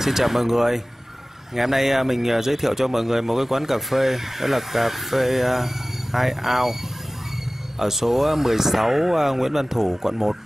Xin chào mọi người. Ngày hôm nay à, mình à, giới thiệu cho mọi người một cái quán cà phê Đó là cà phê à, Hai Ao Ở số 16 Nguyễn Văn Thủ, quận 1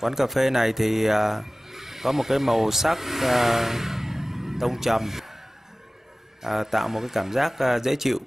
Quán cà phê này thì có một cái màu sắc tông trầm Tạo một cái cảm giác dễ chịu.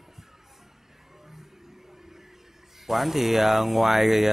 Quán thì ngoài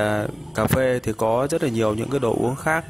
cà phê thì có rất là nhiều những cái đồ uống khác.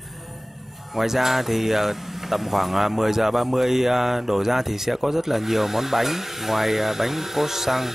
Ngoài ra thì ờ, tầm khoảng ờ, 10 giờ 30 ờ, đổ ra thì sẽ có rất là nhiều món bánh ngoài bánh cốt xăng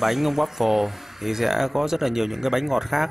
bánh waffle thì sẽ có rất là nhiều những cái bánh ngọt khác.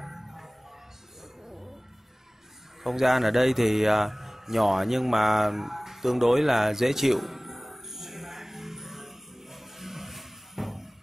Không gian ở đây thì nhỏ nhưng mà tương đối là dễ chịu.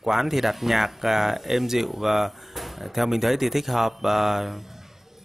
Quán thì đặt nhạc êm dịu và theo mình thấy thì thích hợp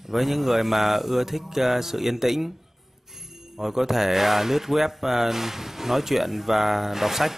với những người mà ưa thích ờ, sự yên tĩnh rồi có thể ờ, lướt web ờ, nói chuyện và đọc sách.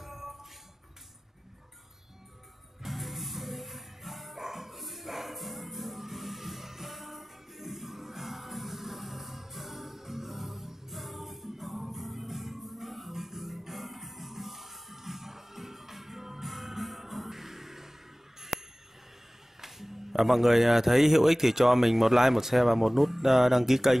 Và mọi người à, thấy hữu ích thì cho mình một like, một share và một nút à, đăng ký kênh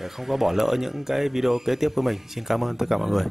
để không có bỏ lỡ những cái video kế tiếp của mình. Xin cảm ơn tất cả mọi người.